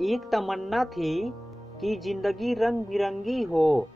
एक तमन्ना थी कि ज़िंदगी रंग बिरंगी हो।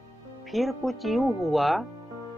फिर कुछ यूँ हुआ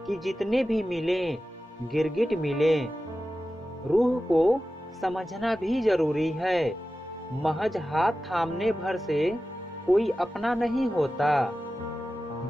कि जितने भी मिले, गिरगिट मिले। रूह को समझना भी ज़रूरी है। महज हाथ थामने भर से कोई अपना नहीं होता।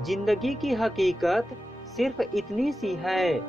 ज़िंदगी की हकीकत सिर्फ़ इतनी सी है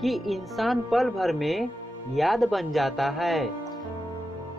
कि इंसान पल भर में याद बन जाता है।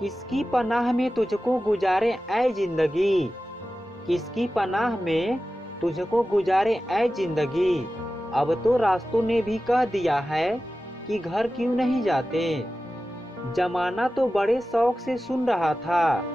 किसकी पनाह में तुझको गुजारे ऐ ज़िंदगी? किसकी पनाह में तुझको गुजारे ऐ ज़िंदगी? अब तो रास्तों ने भी कह दिया है कि घर क्यों नहीं जाते? जमाना तो बड़े शौक से सुन रहा था।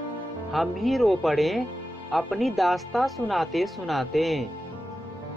हम ही रो पड़े, अपनी दास्ता सुनाते सुनाते।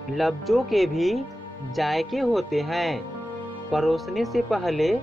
लफ्जों के भी जायके होते हैं। परोसने से पहले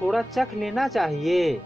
थोड़ा चख लेना चाहिए।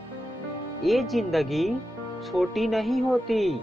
ये ज़िंदगी छोटी नहीं होती।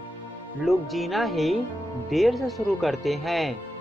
लोग जीना ही देर से शुरू करते हैं।